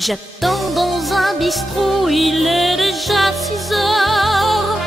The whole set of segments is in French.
J'attends dans un bistrot, il est déjà 6 heures.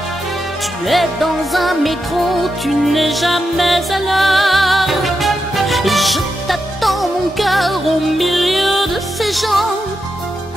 Tu es dans un métro, tu n'es jamais à l'heure. Et je t'attends, mon cœur, au milieu de ces gens.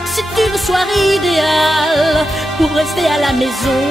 C'est une soirée idéale pour rester à la maison.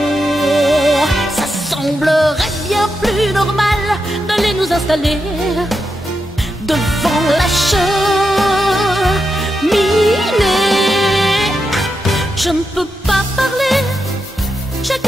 Ça semblerait bien plus normal d'aller nous installer devant la cheminée.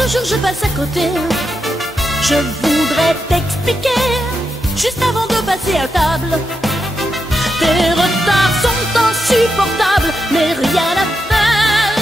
Chaque jour je passe à côté. Je voudrais t'expliquer, juste avant de passer à table. Tes retards sont insupportables, mais rien à faire.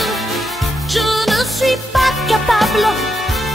Je ne suis pas capable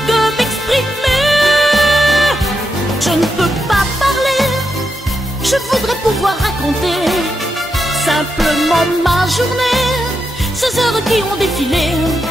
de m'exprimer. Je ne peux pas parler, je voudrais pouvoir raconter simplement ma journée, ces heures qui ont défilé.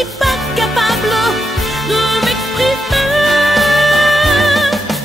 Suis pas capable de m'exprimer.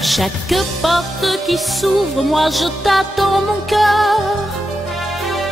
Chaque porte qui s'ouvre, moi je t'attends mon cœur.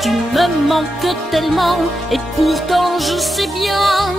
Tu me manques tellement et pourtant je sais bien.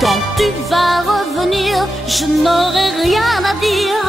Quand tu vas revenir, je n'aurai rien à dire.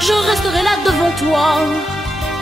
Je resterai là devant toi,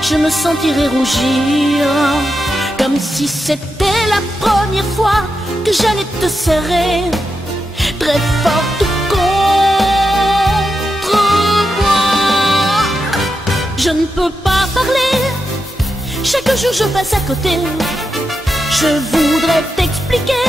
je me sentirai rougir. Comme si c'était la première fois que j'allais te serrer très fort contre moi. Je ne peux pas parler, chaque jour je passe à côté. Je voudrais t'expliquer,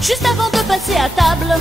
juste avant de passer à table.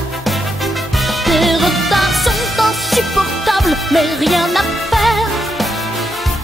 Tes retards sont insupportables, mais rien à faire.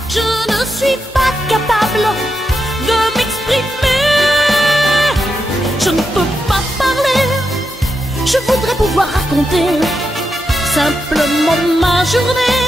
Je ne suis pas capable simplement ma journée,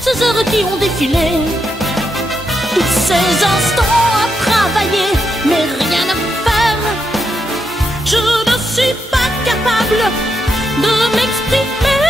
ces heures qui ont défilé, tous ces instants à travailler, mais rien à faire. Je ne suis pas capable de m'exprimer.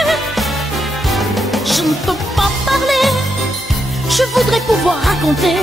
Je ne peux pas parler, je voudrais pouvoir raconter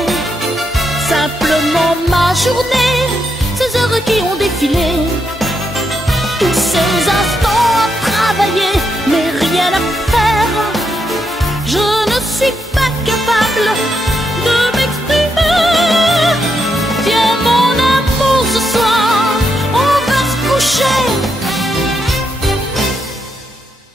simplement ma journée, ces heures qui ont défilé.